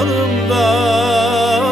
canımdan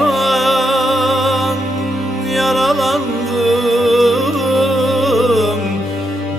yaralandım.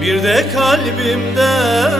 Bir de kalbimden.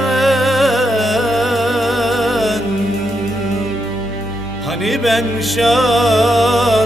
Hani ben şanslı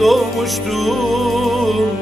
doğmuştum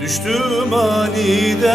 Düştüm aniden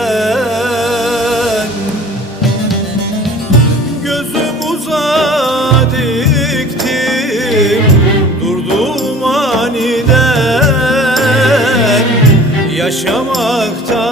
Yaşamakta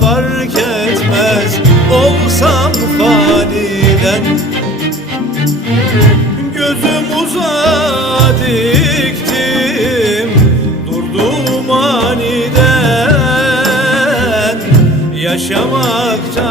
fark etmez. Olsam faniden Gözüm uzağa diktim Durdum aniden. Yaşamakta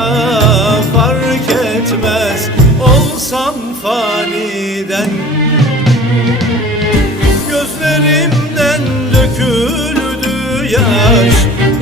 fark etmez. Olsam faniden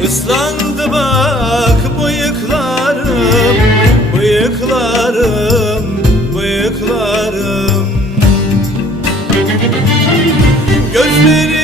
Islandı bak bıyıklarım Bıyıklarım, bıyıklarım. Gözlerimden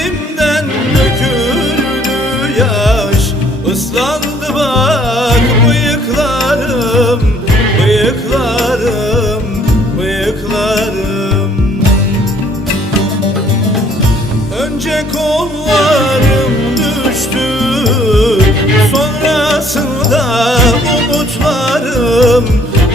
umutlarım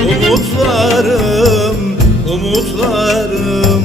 Umutlarım, umutlarım.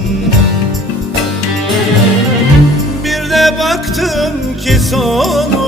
Bir de baktım ki sonra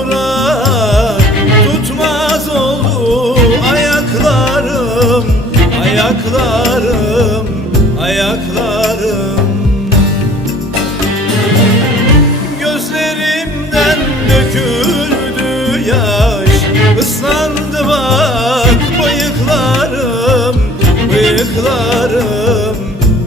Bıyıklarım,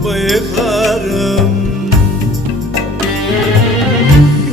bıyıklarım.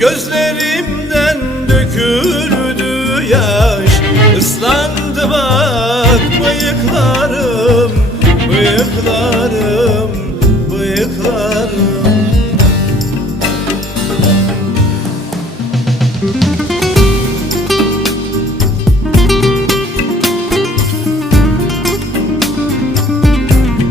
Gözlerimden döküldü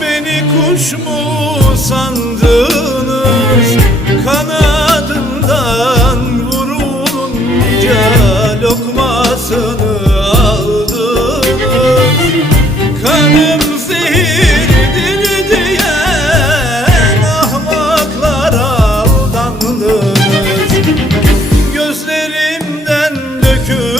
Beni kuş mu sandınız? Kanadından